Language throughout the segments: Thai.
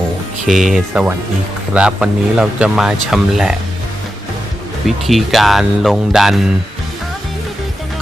โอเค สวัสดีครับ วันนี้เราจะมาชำแหละ วิธีการลงดัน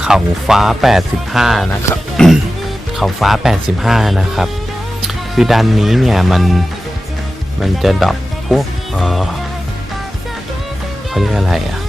เข่าฟ้า 85 นะครับ เข่าฟ้า 85 นะครับ คือดันนี้เนี่ยมันมันจะดรอปพวกเออเขาเรียกอะไรอะ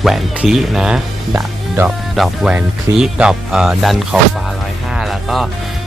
แหวนคลีนะดับดรอปดรอปแหวนคลีดรอปเอ่อดันเข่าฟ้า 105 แล้วก็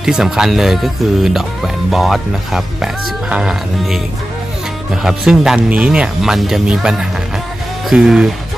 ที่สำคัญเลยก็คือดอปแหวนบอสนะครับ 85 นั่นเองนะครับ ซึ่งดันนี้เนี่ยมันจะมีปัญหา คือ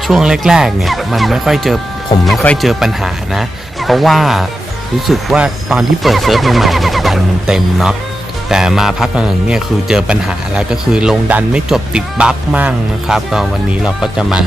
ช่วงแรกๆเนี่ยมันไม่ค่อยเจอผมไม่ค่อยเจอปัญหานะ เพราะว่ารู้สึกว่าตอนที่เปิดเซิร์ฟใหม่ๆเนี่ยดันมันเต็มเนาะแต่มาพักหลังๆเนี่ยคือเจอปัญหาแล้วก็คือลงดันไม่จบติดบั๊กมั่งนะครับตอนวันนี้เราก็จะมา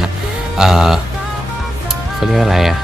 เออเขาเรียกอะไรอะ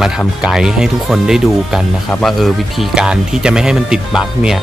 มาทำไกด์ให้ทุกคนได้ดูกันนะครับ ว่าเออวิธีการที่จะไม่ให้มันติดบั๊กเนี่ย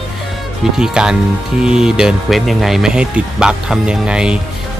วิธีการที่เดินเควสยังไง ไม่ให้ติดบั๊กทำยังไง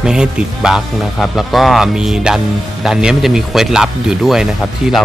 ไม่ให้ติดบั๊กนะครับ แล้วก็มีดันดันเนี้ยมันจะมีเควสลับอยู่ด้วยนะครับ ที่เรา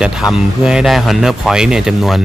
จะทำเพื่อให้ได้ Honor Point เนี่ยจำนวน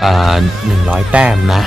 เอ่อ100แต้มนะ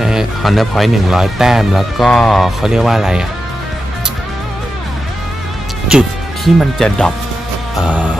นะ Honor Point 100แต้ม แล้วก็เขาเรียกว่าอะไรอะ จุดที่มันจะดรอปเอ่อ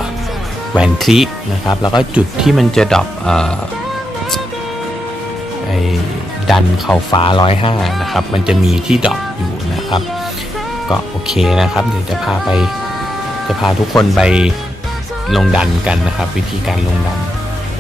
แหวนคลินะครับ แล้วก็จุดที่มันจะดรอปไอ้ดันเข่าฟ้า 105 นะครับ มันจะมีที่ดรอปอยู่นะครับ ก็โอเคนะครับ เดี๋ยวจะพาไป จะพาทุกคนไปลงดันกันนะครับ วิธีการลงดัน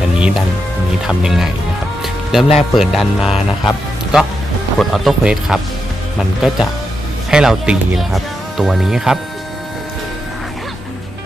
อันนี้ดันอันนี้ทำยังไงนะครับ เริ่มแรกเปิดดันมานะครับ ก็กดออโต้เควสครับ มันก็จะให้เราตีนะครับ ตัวนี้ครับ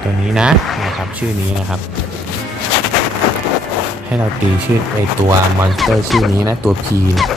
ตัวนี้นะนะครับชื่อนี้นะครับ ให้เราตีชื่อไอตัวมอนสเตอร์ชื่อนี้นะตัว P เนี่ย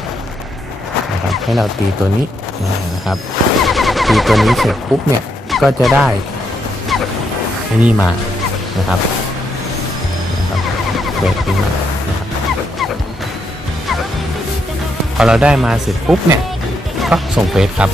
นะครับให้เราตีตัวนี้นะครับตีตัวนี้เสร็จปุ๊บเนี่ยก็จะได้ไอ้นี่มานะครับนะครับเวทนี้มานะครับพอเราได้มาเสร็จปุ๊บเนี่ยก็ส่งเฟสครับ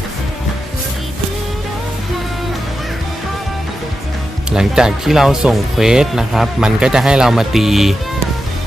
หลังจากที่เราส่งเควสนะครับ มันก็จะให้เรามาตี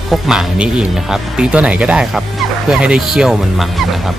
พวกหมานี้อีกนะครับ ตีตัวไหนก็ได้ครับ เพื่อให้ได้เขี้ยวมันมานะครับ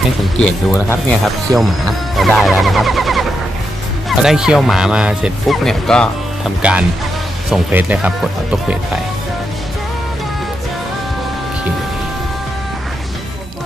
ให้สังเกตดูนะครับเนี่ยครับเขี้ยวหมาเราได้แล้วนะครับพอได้เขี้ยวหมามาเสร็จปุ๊บเนี่ยก็ทำการส่งเควสเลยครับ กดออโต้เควสไปเค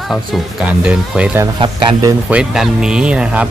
เข้าสู่การเดินเควสแล้วนะครับ การเดินเควสดันนี้นะครับ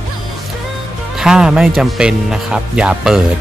ถ้าไม่จำเป็นนะครับ อย่าเปิด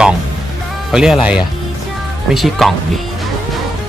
กล่องเขาเรียกอะไรอะ่ะไม่ใช่กล่องดิ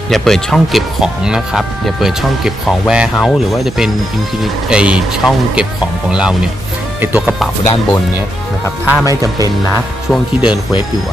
อย่าเปิดช่องเก็บของนะครับ อย่าเปิดช่องเก็บของ warehouse หรือว่าจะเป็น infinite ไอช่องเก็บของของเราเนี่ยไอตัวกระเป๋าด้านบนเนี้ยนะครับ ถ้าไม่จำเป็นนะช่วงที่เดินเควสอยู่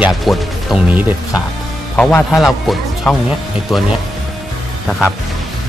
อย่ากดตรงนี้เด็ดขาดเพราะว่าถ้าเรากดช่องเนี้ยไอตัวเนี้ยนะครับ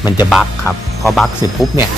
มันจะบั๊กครับ พอบั๊กเสร็จปุ๊บเนี่ย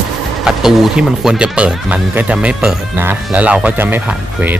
ประตูที่มันควรจะเปิดมันก็จะไม่เปิดนะ แล้วเราก็จะไม่ผ่านเควส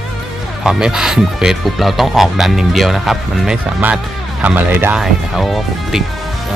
พอไม่ผ่านเควสปุ๊บเราต้องออกดันอย่างเดียวนะครับ มันไม่สามารถทำอะไรได้นะครับเพราะว่าผมติดเ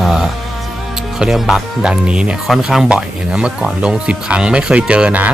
เขาเรียกบั๊กดันนี้เนี่ยค่อนข้างบ่อยนะเมื่อก่อนลง 10 ครั้งไม่เคยเจอนะ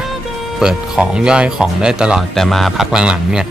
เปิดของย่อยของได้ตลอดแต่มาพักหลังๆเนี่ย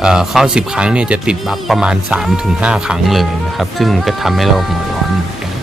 เเข้า 10 ครั้งเนี่ยจะติดบั๊กประมาณ 3-5 ครั้งเลยนะครับ ซึ่งก็ทำให้เราหัวร้อนเหมือนกัน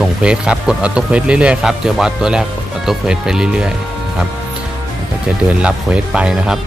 ส่งเควสครับ กดออโต้เควสเรื่อยๆครับ เจอบอสตัวแรกกดออโต้เควสไปเรื่อยๆนะครับก็จะเดินรับเควสไปนะครับ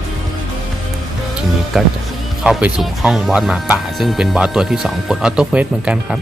ทีนี้ก็จะเข้าไปสู่ห้องบอสหมาป่า ซึ่งเป็นบอสตัวที่ 2 กดออโต้เควสเหมือนกันครับ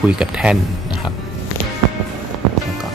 คุยกับแท่นนะครับแล้วก็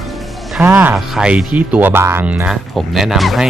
ถ้าใครที่ตัวบางนะ ผมแนะนำให้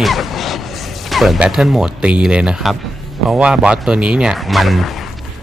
เปิดแบทเทิลโหมดตีเลยนะครับ เพราะว่าบอสตัวนี้เนี่ยมัน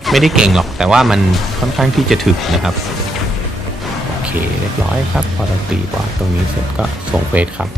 ไม่ได้เก่งหรอก แต่ว่ามันค่อนข้างที่จะถึกนะครับ เคเรียบร้อยครับ พอเราตีบอสตรงนี้เสร็จก็ส่งเฟสครับ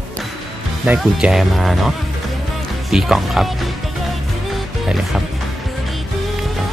ได้กุญแจมาเนาะตีกล่องครับไปเลยครับ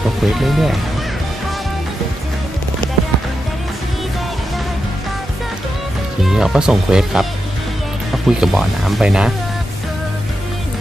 ก็เควสเรื่อยๆทีนี้เราก็ส่งเควสครับก็คุยกับบ่อน้ำไปนะ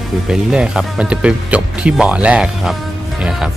คุยไปเรื่อยๆครับ มันจะไปจบที่บ่อแรกครับ เนี่ยครับ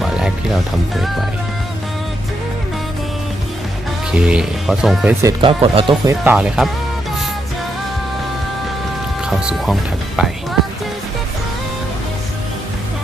บ่อแรกที่เราทำเควสไว้ พอส่งเควสเสร็จก็กดออโต้เควสต่อเลยครับ เข้าสู่ห้องถัดไป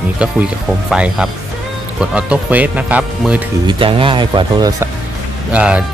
นี่ก็คุยกับโคมไฟครับ กดออโต้เควสนะครับ มือถือจะง่ายกว่าโทรศัพท์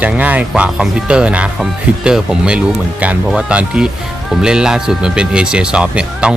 จะง่ายกว่าคอมพิวเตอร์นะ คอมพิวเตอร์ผมไม่รู้เหมือนกัน เพราะว่าตอนที่ผมเล่นล่าสุดมันเป็น a c Soft เนี่ยต้อง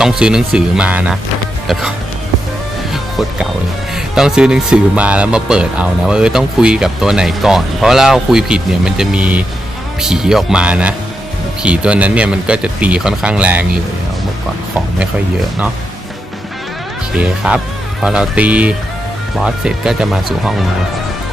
ต้องซื้อหนังสือมานะ แล้วก็ คตรเก่าเลยต้องซื้อหนังสือมาแล้วมาเปิดเอานะว่าเออต้องคุยกับตัวไหนก่อน เพราะเราคุยผิดเนี่ยมันจะมีผีออกมานะ ผีตัวนั้นเนี่ยมันก็จะตีค่อนข้างแรงเลยเมื่อก่อนของไม่ค่อยเยอะเนาะโอเคครับ พอเราตีบอสเสร็จก็จะมาสู่ห้องมา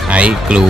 ไอ้กลู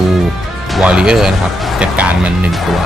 วอลเลเยอร์นะครับจัดการมันหนึ่งตัว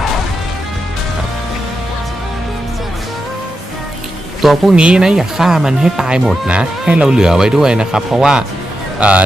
ตัวพวกนี้นะอย่าฆ่ามันให้ตายหมดนะ ให้เราเหลือไว้ด้วยนะครับ เพราะว่า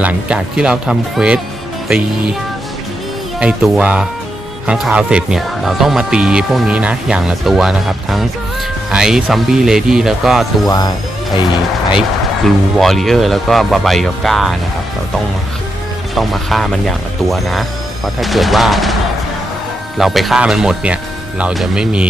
หลังจากที่เราทำเควสตีไอตัวข้งคาวเสร็จเนี่ยเราต้องมาตีพวกนี้นะ อย่างละตัวนะครับ ทั้งไอซอมบี้เลดี้แล้วก็ตัวไอไอกลูวอลเลเยอร์แล้วก็บาบายอก้านะครับ เราต้องต้องมาฆ่ามันอย่างละตัวนะ เพราะถ้าเกิดว่า เราไปฆ่ามันหมดเนี่ย เราจะไม่มี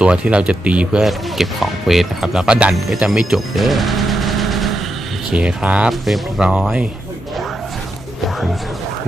ตัวที่เราจะตีเพื่อเก็บของเควสนะครับ แล้วก็ดันก็จะไม่จบเด้อโอเคครับเรียบร้อยเดี๋ยวผม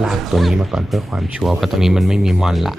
ลากตัวนี้มาก่อนเพื่อความชัวร์เพราะตรงนี้มันไม่มีมอนละ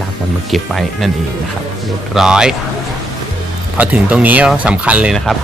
ลากมันมาเก็บไปนั่นเองนะครับ เรียบร้อยพอถึงตรงนี้ก็สำคัญเลยนะครับ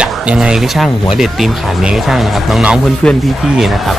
จับยังไงก็ช่างหัวเด็ดตีนขาดยังไงก็ช่างนะครับ น้องๆเพื่อนๆพี่ๆนะครับ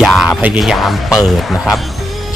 อย่าพยายามเปิดนะครับ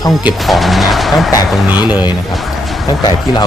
ช่องเก็บของนะตั้งแต่ตรงนี้เลยนะครับ ตั้งแต่ที่เรา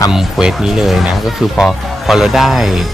ทำเควสนี้เลยนะก็คือพอพอเราได้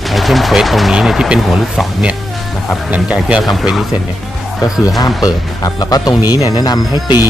ไอเทมเควสตรงนี้เนี่ยที่เป็นหัวลูกศรเนี่ยนะครับหลังจากที่เราทำเควสนี้เสร็จเนี่ยก็คือห้ามเปิดนะครับแล้วก็ตรงนี้เนี่ยแนะนำให้ตี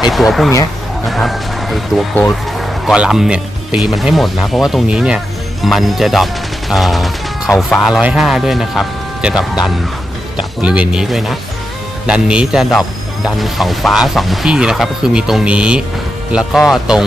ไอตัวพวกนี้นะครับไอตัวโกกอลัมเนี่ยตีมันให้หมดนะเพราะว่าตรงนี้เนี่ยมันจะดรอปเอ่อเข่าฟ้า 105 ด้วยนะครับ จะดรอปดันจากบริเวณนี้ด้วยนะ ดันนี้จะดรอปดันเข่าฟ้า 2 ที่นะครับ ก็คือมีตรงนี้ แล้วก็ตรง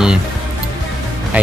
ไอ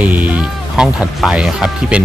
ห้องถัดไปครับที่เป็น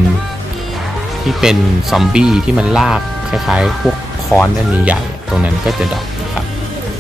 ที่เป็นซอมบี้ที่มันลากคล้ายๆ พวกค้อนอันใหญ่ตรงนั้นก็จะดรอปนะครับ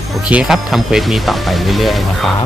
โอเคครับทำเควสนี้ต่อไปเรื่อยๆนะครับ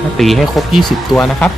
ถ้าตีให้ครบ 20 ตัวนะครับ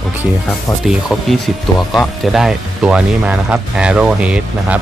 โอเคครับ พอตีครบ 20 ตัวก็จะได้ตัวนี้มานะครับ Arrowhead นะครับ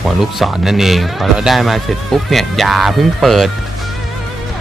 หัวลูกศรนนั่นเอง พอเราได้มาเสร็จปุ๊บเนี่ยอย่าเพิ่งเปิด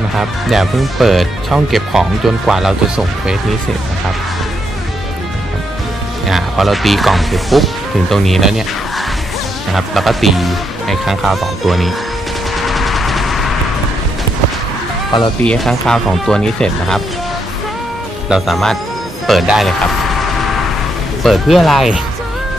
นะครับอย่าเพิ่งเปิดช่องเก็บของจนกว่าเราจะส่งเควสนี้เสร็จนะครับอ่าพอเราตีกล่องเสร็จปุ๊บถึงตรงนี้แล้วเนี่ยนะครับเราก็ตีไอ้ค้างคาวสองตัวนี้ พอเราตีไอ้ค้างคาวสองตัวนี้เสร็จนะครับ เราสามารถเปิดได้เลยครับ เปิดเพื่ออะไร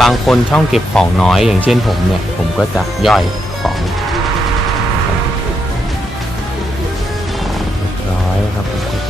บางคนช่องเก็บของน้อยอย่างเช่นผมเนี่ย ผมก็จะย่อยของ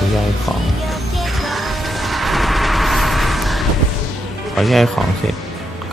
ครับผมก็จะย่อยของพอย่อยของเสร็จ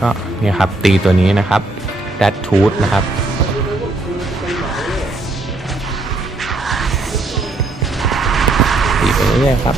ก็เนี่ยครับตีตัวนี้นะครับดัตทูธนะครับตีไปเรื่อยๆครับ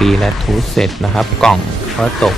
ตีและทูธเสร็จนะครับ กล่องก็ตก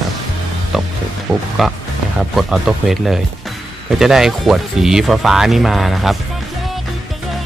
ครับตกเสร็จปุ๊บก็นะครับกดออโต้เควสเลย ก็จะได้ขวดสีฟ้าๆนี่มานะครับ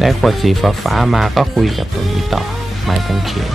ได้ขวดสีฟ้ามาก็คุยกับตัวนี้ต่อไม้กางเขน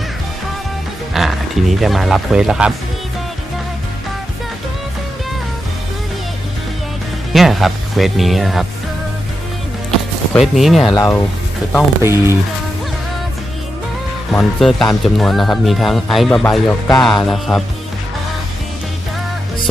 อ่า ทีนี้จะมารับเวสแล้วครับ เนี่ยครับเควสนี้นะครับเควสนี้เนี่ยเราจะต้องตีมอนสเตอร์ตามจำนวนนะครับ มีทั้งไอซ์บาบายอก้านะครับโซ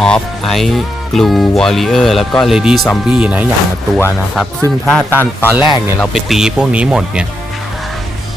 ออฟไอ e กลูวอลเลเยอร์แล้วก็เลดี้ซอมบี้นะอย่างละตัวนะครับ ซึ่งถ้าตอนตอนแรกเนี่ยเราไปตีพวกนี้หมดเนี่ย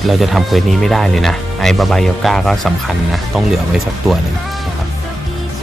เราจะทำเควสนี้ไม่ได้เลยนะ ไอบาบายก้าก็สำคัญนะ ต้องเหลือไว้สักตัวหนึ่งนะครับ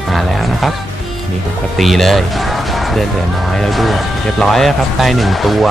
มาแล้วนะครับ นี่ผมก็ตีเลยเลือดเหลือน้อยแล้วด้วยเรียบร้อยแล้วครับได้หนึ่งตัว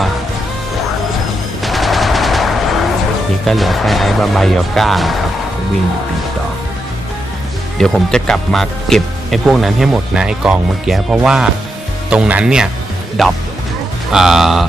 นี่ก็เหลือแค่ไอบาบายก้าครับวิ่งตีต่อ เดี๋ยวผมจะกลับมาเก็บไอ้พวกนั้นให้หมดนะไอ้กองเมื่อกี้เพราะว่าตรงนั้นเนี่ยดรอปอ่า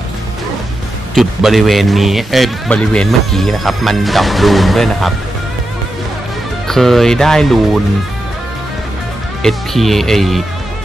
จุดบริเวณนี้เอ้บริเวณเมื่อกี้นะครับ มันดรอปรูนด้วยนะครับ เคยได้รูน SP ไอ้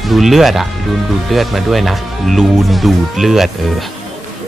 รูนเลือดอะรูนดูดเลือดมาด้วยนะรูนดูดเลือดเออ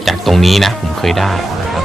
จากตรงนี้นะผมเคยได้นะครับ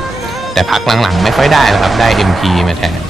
แต่พักหลังๆไม่ค่อยได้นะครับได้ MP มาแทน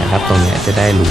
นะครับ ตรงนี้จะได้รู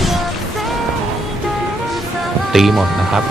ตีหมดนะครับ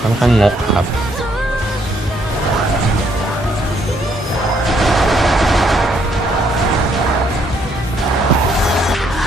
ค่อนข้างงกครับ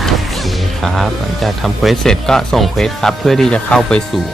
โอเคครับหลังจากทำเควสเสร็จก็ส่งเควสครับ เพื่อที่จะเข้าไปสู่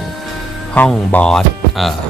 ห้องบอสเอ่อ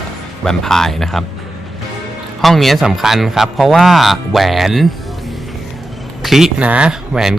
แวมไพร์นะครับ ห้องนี้สำคัญครับ เพราะว่าแหวนคลินะ แหวน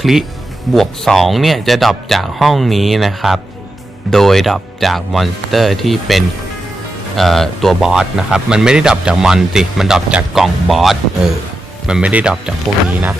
คลิ บวก 2 เนี่ย จะดรอปจากห้องนี้นะครับ โดยดรอปจากมอนสเตอร์ที่เป็นตัวบอสนะครับ มันไม่ได้ดรอปจากมอนติมันดรอปจากกล่องบอสเออมันไม่ได้ดรอปจากพวกนี้นะ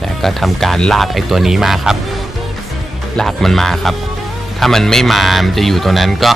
และก็ทำการลากไอ้ตัวนี้มาครับ ลากมันมาครับ ถ้ามันไม่มา มันจะอยู่ตรงนั้นก็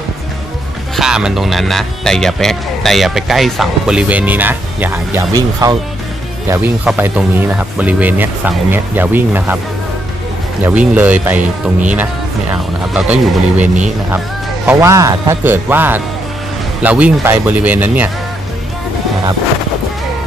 ฆ่ามันตรงนั้นนะ แต่อย่าไปแต่อย่าไปใกล้เสาบริเวณนี้นะ อย่าอย่าวิ่งเข้า อย่าวิ่งเข้าไปตรงนี้นะครับ บริเวณเนี้ยเสาเนี้ยอย่าวิ่งนะครับ อย่าวิ่งเลยไปตรงนี้นะไม่เอานะครับ เราต้องอยู่บริเวณนี้นะครับ เพราะว่าถ้าเกิดว่าเราวิ่งไปบริเวณนั้นเนี่ยนะครับ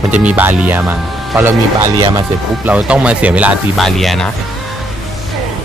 มันจะมีบาเรียมาพอเรามีบาเรียมาเสร็จปุ๊บเราต้องมาเสียเวลาตีบาเรียนะ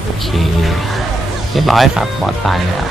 โอเคเรียบร้อยครับบอสตายแล้ว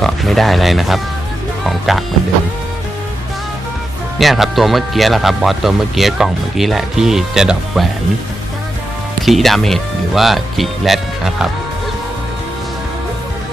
ก็ไม่ได้อะไรนะครับ ของกากเหมือนเดิม เนี่ยครับตัวเมื่อกี้แหละครับบอสตัวเมื่อกี้กล่องเมื่อกี้แหละที่จะดรอปแหวนคีดาเมจหรือว่าคีแรดนะครับ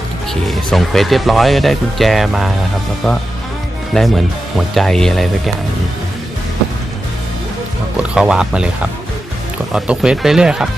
โอเคส่งเควสเรียบร้อยก็ได้กุญแจมานะครับ แล้วก็ได้เหมือนหัวใจอะไรสักอย่างกดเข้าวาร์ปมาเลยครับ กดออโต้เควสไปเรื่อยครับ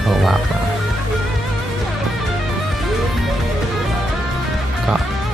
เข้าวาร์ปมา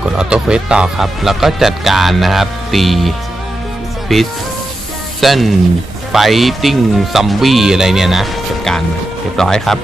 กดออโต้เควสต่อครับ แล้วก็จัดการนะครับ ตีฟิสเซนไฟติ้งซอมบี้อะไรเนี่ยนะ จัดการเรียบร้อยครับ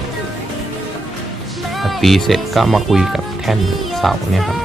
ตีเสร็จก็มาคุยกับแท่นเสาเนี่ยครับ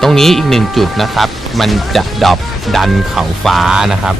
ตรงนี้อีกหนึ่งจุดนะครับ มันจะดอปดันเขาฟ้านะครับ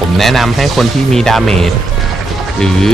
ผมแนะนำให้คนที่มีดาเมจหรือ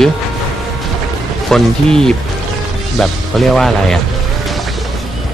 คนที่แบบเขาเรียกว่าอะไรอะ่ะ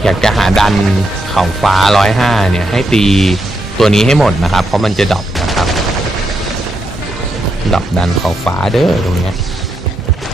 อยากจะหาดันเขาฟ้า105เนี่ย ให้ตีตัวนี้ให้หมดนะครับ เพราะมันจะดรอปนะครับดรอปดันเขาฟ้าเด้อตรงเนี้ย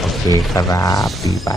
โอเคครับตีไป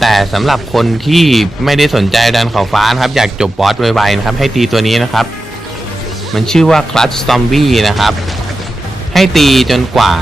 แต่สำหรับคนที่ไม่ได้สนใจดันเขาฟ้านะครับ อยากจบบอสไวๆนะครับ ให้ตีตัวนี้นะครับ มันชื่อว่าคลัตซอมบี้นะครับ ให้ตีจนกว่า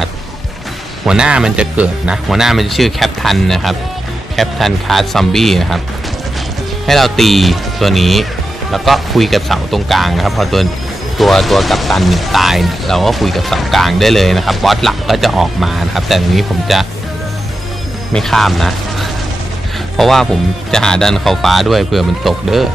หัวหน้ามันจะเกิดนะ หัวหน้ามันชื่อแคปทันนะครับแคปทันคาร์ซอมบี้นะครับ ให้เราตีตัวนี้ แล้วก็คุยกับเสาตรงกลางนะครับ พอตัวตัวตัวกัปตันเนี่ยตายเนี่ยเราก็คุยกับเสากลางได้เลยนะครับบอสหลักก็จะออกมานะครับ แต่ตรงนี้ผมจะไม่ข้ามนะ เพราะว่าผมจะหาดันเขาฟ้าด้วยเผื่อมันตกเด้อ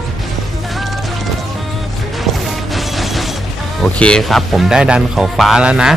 โอเคครับ ผมได้ดันเขาฟ้าแล้วนะ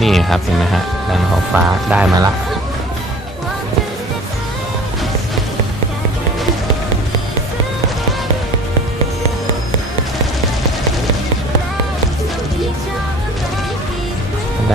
นี่ครับเห็นไหมฮะดันเขาฟ้าได้มาละ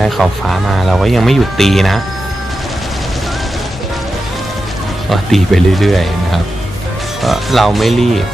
ได้เขาฟ้ามาเราก็ยังไม่หยุดตีนะก็ตีไปเรื่อยๆนะครับเราะเราไม่รีบ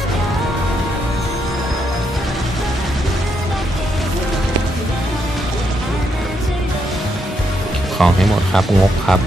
ของให้หมดครับงกครับ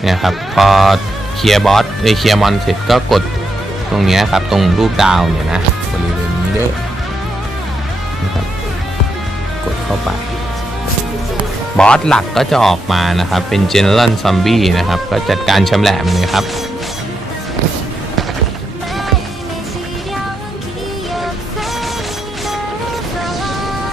เนี่ยครับ พอเคลียร์บอสเอเคลียร์มอนเสร็จก็กดตรงนี้ครับ ตรงรูปดาวเนี่ยนะบริเวณนี้เด้อ เข้าไป บอสหลักก็จะออกมานะครับ เป็น General Zombie นะครับ ก็จัดการชำแหละมันเลยครับ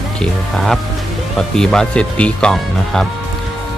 โอเคครับพอตีบอสเสร็จตีกล่องนะครับ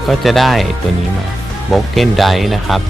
ก็จะได้ตัวนี้มาโบเกนไดนะครับ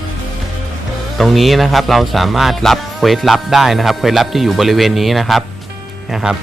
ตรงนี้นะครับเราสามารถรับเควสลับได้นะครับเควสลับจะอยู่บริเวณนี้นะครับนะครับ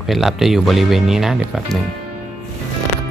เควสลับจะอยู่บริเวณนี้นะเดี๋ยวแป๊บหนึ่ง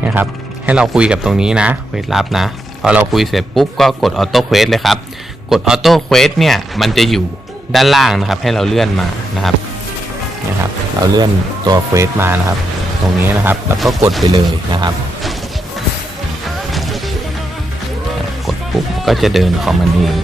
นะครับให้เราคุยกับตรงนี้นะเควสลับนะพอเราคุยเสร็จปุ๊บก็กดออโต้เควสเลยครับกดออโต้เควสเนี่ยมันจะอยู่ด้านล่างนะครับ ให้เราเลื่อนมานะครับนะครับ เราเลื่อนตัวเควสมานะครับ ตรงนี้นะครับแล้วก็กดไปเลยนะครับ กดปุ๊บก็จะเดินของมันเอง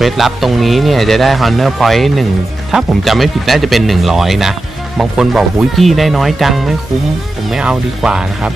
ควสลับตรงนี้เนี่ยจะได้ Honor Point 1 ถ้าผมจำไม่ผิดน่าจะเป็น 100 นะ บางคนบอกหุยพี่ได้น้อยจังไม่คุ้ม ผมไม่เอาดีกว่านะครับ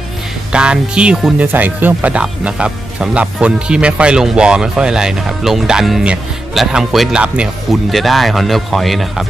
การที่คุณจะใส่เครื่องประดับนะครับสำหรับคนที่ไม่ค่อยลงวอลไม่ค่อยอะไรนะครับ ลงดันเนี่ย และทำเควสลับเนี่ยคุณจะได้ Honor Point นะครับ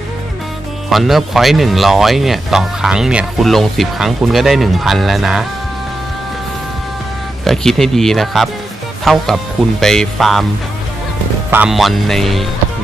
Honor Point 100 เนี่ย ต่อครั้งเนี่ย คุณลง 10 ครั้งคุณก็ได้ 1,000 แล้วนะ ก็คิดให้ดีนะครับ เท่ากับคุณไปฟาร์ม ฟาร์มมอนใน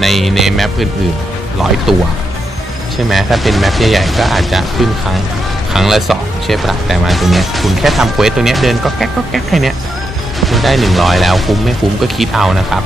ในในแมปอื่นๆร้อยตัว ใช่ไหมถ้าเป็นแมปใหญ่ๆก็อาจจะขึ้นครั้งครั้งละสองใช่ปะแต่มาตัวเนี้ยคุณแค่ทำเควสตัวเนี้ยเดินก็แก๊กก็แก๊กแค่เนี้ยคุณได้ 100 แล้วคุ้มไม่คุ้มก็คิดเอานะครับ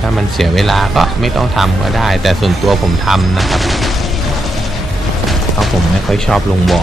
ถ้ามันเสียเวลาก็ไม่ต้องทำก็ได้ แต่ส่วนตัวผมทำนะครับเพราะผมไม่ค่อยชอบลงบ่อ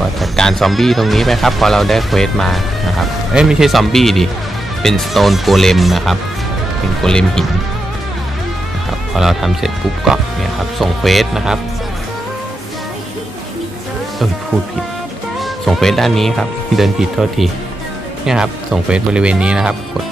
ก็จัดการซอมบี้ตรงนี้ไปครับพอเราได้เควสมานะครับเอ้ยไม่ใช่ซอมบี้ดิเป็นสโตนโกเลมนะครับ เป็นโกเลมหินนะครับพอเราทำเสร็จปุ๊บก็เนี่ยครับส่งเควสนะครับเออพูดผิด ส่งเควสด้านนี้ครับ เดินผิดโทษทีเนี่ยครับส่งเควสบริเวณนี้นะครับกด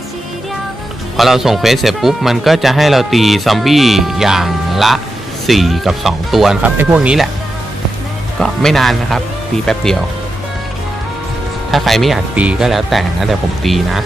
พอเราส่งเควสเสร็จปุ๊บมันก็จะให้เราตีซอมบี้อย่างละ 4 กับ 2 ตัวนะครับไอ้พวกนี้แหละ ก็ไม่นานนะครับ ตีแป๊บเดียว ถ้าใครไม่อยากตีก็แล้วแต่นะแต่ผมตีนะ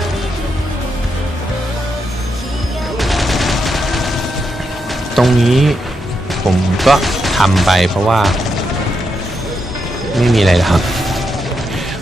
ตรงนี้ผมก็ทำไปเพราะว่า ไม่มีอะไรแล้วครับ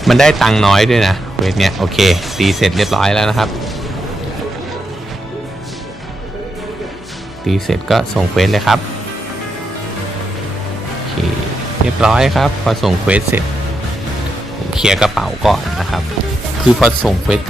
มันได้ตังค์น้อยด้วยนะเวทเนี้ยโอเค ตีเสร็จเรียบร้อยแล้วนะครับ ตีเสร็จก็ส่งเควสเลยครับ ร้อยครับ พอส่งเควสเสร็จ ผมเคลียร์กระเป๋าก่อนนะครับ คือพอส่งเควส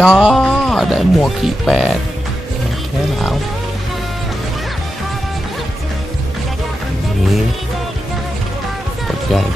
จ้าได้หมวกขี่แปดแค่แล้วนี้กดย่อย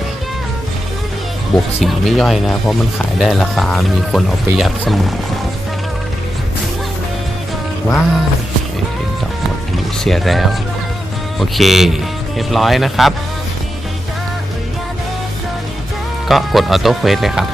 บวกสีไม่ย่อยนะ เพราะมันขายได้ราคา มีคนเอาไปยัดสมุดว้าวไอเทมดอกหมดเสียแล้ว โอเค เรียบร้อยนะครับ ก็กดออโต้เควสเลยครับ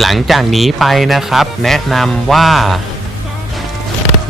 หลังจากนี้ไปนะครับ แนะนำว่า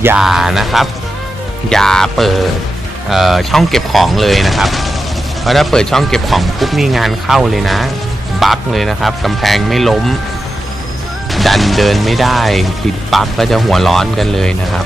อย่านะครับ อย่าเปิดช่องเก็บของเลยนะครับ เพราะถ้าเปิดช่องเก็บของปุ๊บนี่งานเข้าเลยนะ บั๊กเลยนะครับกำแพงไม่ล้ม ดันเดินไม่ได้ ติดบั๊กก็จะหัวร้อนกันเลยนะครับ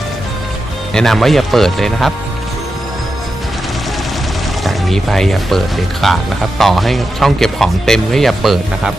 แนะนำว่าอย่าเปิดเลยนะครับ นี้ไปอย่าเปิดเด็ดขาดนะครับ ต่อให้ช่องเก็บของเต็มก็อย่าเปิดนะครับ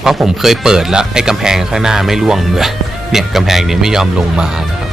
เพราะผมเคยเปิดแล้วไอ้กำแพงข้างหน้าไม่ร่วงเลยเนี่ยกำแพงเนี้ไม่ยอมลงมานะครับ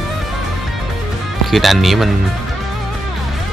คือดันนี้มัน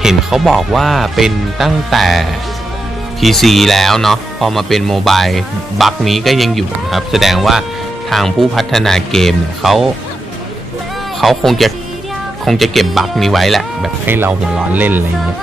เห็นเขาบอกว่าเป็นตั้งแต่ PC แล้วเนาะพอมาเป็นโมบายบั๊กนี้ก็ยังอยู่นะครับ แสดงว่าทางผู้พัฒนาเกมเนี่ยเขาเขาคงจะ คงจะเก็บบั๊กนี้ไว้แหละ แบบให้เราหัวร้อนเล่นอะไรเงี้ย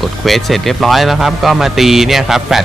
กดเควสเสร็จเรียบร้อยแล้วครับ ก็มาตีเนี่ยครับแฟด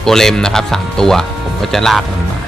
โกเลมนะครับสามตัว ผมก็จะลากมันมา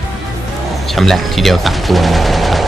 ชำแหละทีเดียวสามตัวนะครับ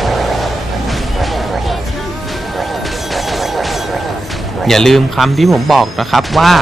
อย่าลืมคำที่ผมบอกนะครับว่า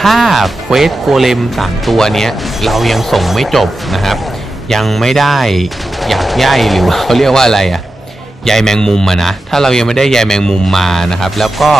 ถ้าเควสโกเลมสามตัวเนี้ย เรายังส่งไม่จบนะครับ ยังไม่ได้อยากย่ายหรือว่าเขาเรียกว่าอะไรอะใยแมงมุมอะนะถ้าเรายังไม่ได้ใยแมงมุมมานะครับ แล้วก็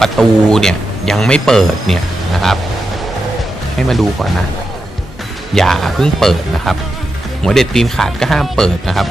ประตูเนี่ยยังไม่เปิดเนี่ยนะครับ ให้มาดูก่อนนะ อย่าเพิ่งเปิดนะครับ หัวเด็ดตีนขาดก็ห้ามเปิดนะครับ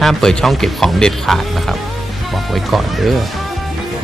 ห้ามเปิดช่องเก็บของเด็ดขาดนะครับ บอกไว้ก่อนเด้อ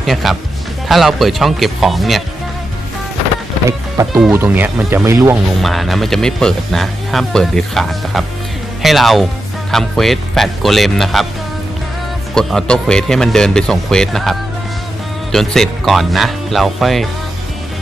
เนี่ยครับ ถ้าเราเปิดช่องเก็บของเนี่ย อประตูตรงนี้มันจะไม่ล่วงลงมานะ มันจะไม่เปิดนะ ห้ามเปิดเด็ดขาดนะครับ ให้เราทำเควสแฟดโกเลมนะครับ กดออโต้เควสให้มันเดินไปส่งเควสนะครับ จนเสร็จก่อนนะ เราค่อย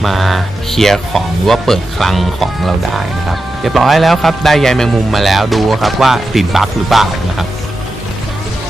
มาเคลียร์ของหรือว่าเปิดคลังของเราได้นะครับ เรียบร้อยแล้วครับ ได้ใยแมงมุมมาแล้วดูครับว่าติดบั๊กหรือเปล่านะครับ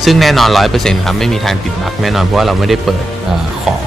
ซึ่งแน่นอน 100%ครับไม่มีทางติดบั๊กแน่นอนเพราะว่าเราไม่ได้เปิดอของ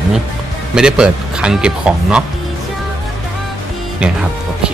ไม่ได้เปิดคลังเก็บของเนาะ เนี่ยครับโอเค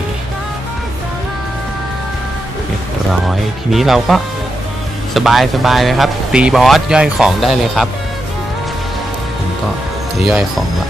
เรียบร้อยทีนี้เราก็สบายสบายนะครับ ตีบอสย่อยของได้เลยครับ ผมก็จะย่อยของละ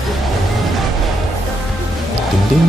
ดึงดึง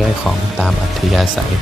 ย่อยของตามอัธยาศัย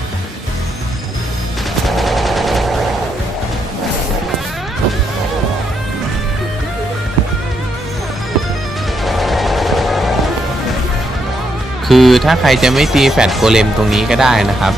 คือถ้าใครจะไม่ตีแฟดโกเลมตรงนี้ก็ได้นะครับ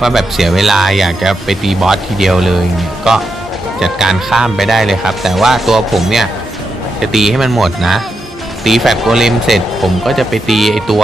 ว่าแบบเสียเวลาอยากจะไปตีบอสทีเดียวเลยเนี่ยก็จัดการข้ามไปได้เลยครับ แต่ว่าตัวผมเนี่ยจะตีให้มันหมดนะ ตีแฟดโกเลมเสร็จ ผมก็จะไปตีไอตัว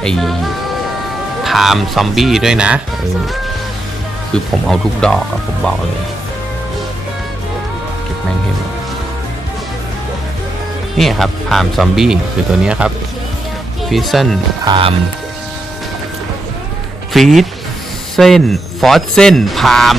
ไอไทม์ซอมบี้ด้วยนะเออคือผมเอาทุกดอกอะผมบอกเลย เก็บแม่งให้หมดนี่ครับพามซอมบี้คือตัวนี้ครับ ฟิซเซนพามฟีดเส้นฟอสเส้นพาม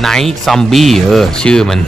ไนท์ซอมบี้เออ ชื่อมัน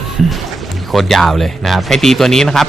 โคตรยาวเลยนะครับ ให้ตีตัวนี้นะครับ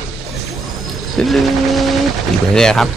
ตีไปเรื่อยครับ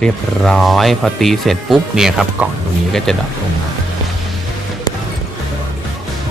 เรียบร้อย พอตีเสร็จปุ๊บเนี่ยครับ กล่องตรงนี้ก็จะดรอปลงมา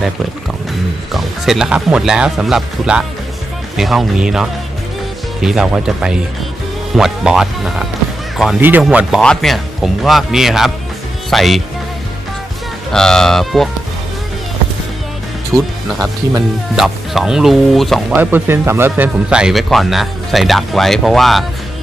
ได้เปิดกล่องหนึ่งกล่องเสร็จแล้วครับ หมดแล้วสำหรับธุระในห้องนี้เนาะทีนี้เราก็จะไป หวดบอสนะครับ ก่อนที่จะหวดบอสเนี่ย ผมก็นี่ครับ ใส่ เอ่อ พวกชุดนะครับ ที่มันดับ2รู200% 300%ผมใส่ไว้ก่อนนะ ใส่ดักไว้เพราะว่า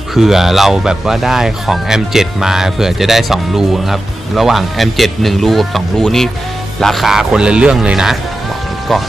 เผื่อเราแบบว่าได้ของ M7 มาเผื่อจะได้ 2 รูนะครับ ระหว่าง M7 1 รูกับ 2 รูนี่ราคาคนละเรื่องเลยนะ บอกไว้ก่อน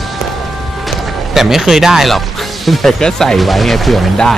แต่ไม่เคยได้หรอกแต่ก็ใส่ไว้ไงเผื่อมันได้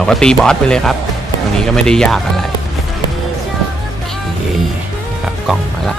เราก็ตีบอสไปเลยครับ ตรงนี้ก็ไม่ได้ยากอะไร โอเคครับกล่องมาละ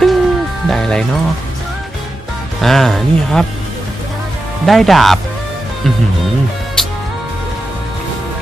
ตึ้งได้อะไรเนาะอ่า นี่ครับ ได้ดาบ อือหือ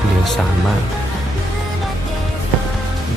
เรียวสามมาก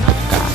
ดาบกาบ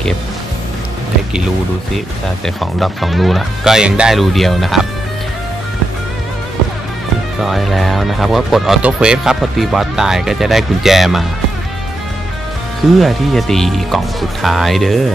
เก็บได้กี่รูดูซิแต่ของดอกสองรูละก็ยังได้รูเดียวนะครับ ร้อยแล้วนะครับ ก็กดออโต้เควฟครับพอตีบอสตายก็จะได้กุญแจมา เพื่อที่จะตีกล่องสุดท้ายเด้อ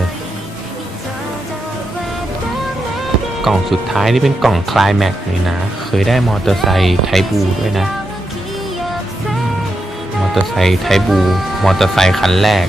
กล่องสุดท้ายนี่เป็นกล่องคลายแม็กเลยนะ เคยได้มอเตอร์ไซค์ไทบูด้วยนะ มอเตอร์ไซค์ไทบู มอเตอร์ไซค์คันแรก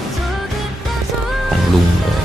ของลุงเลย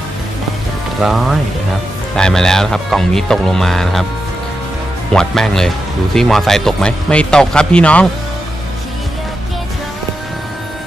ร้อยนะครับ ได้มาแล้วนะครับ กล่องนี้ตกลงมานะครับ วดแม่งเลย ดูซิมอไซค์ตกไหม ไม่ตกครับพี่น้อง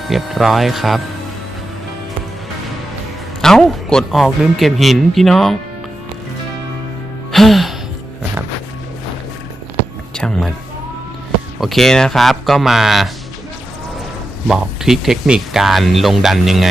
เรียบร้อยครับ เอา้ากดออกลืมเก็บหินพี่น้องนะครับช่างมัน โอเคนะครับก็มาบอกทริคเทคนิคการลงดันยังไง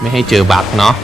ไม่ให้เจอบั๊กเนาะ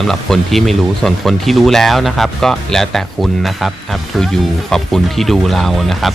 สำหรับคนที่ไม่รู้ส่วนคนที่รู้แล้วนะครับ ก็แล้วแต่คุณนะครับ up to you ขอบคุณที่ดูเรานะครับ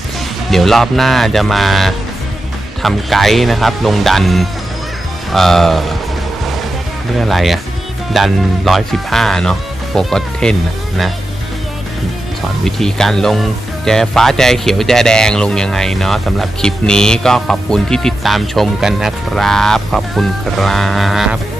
เดี๋ยวรอบหน้าจะมาทำไกด์นะครับ ลงดัน เอ่อเรื่องอะไรอะดัน 115 เนาะโฟกัสเทนนะนะสอนวิธีการลงแจฟ้าแจเขียวแจแดงลงยังไงเนาะสำหรับคลิปนี้ก็ขอบคุณที่ติดตามชมกันนะครับ ขอบคุณครับ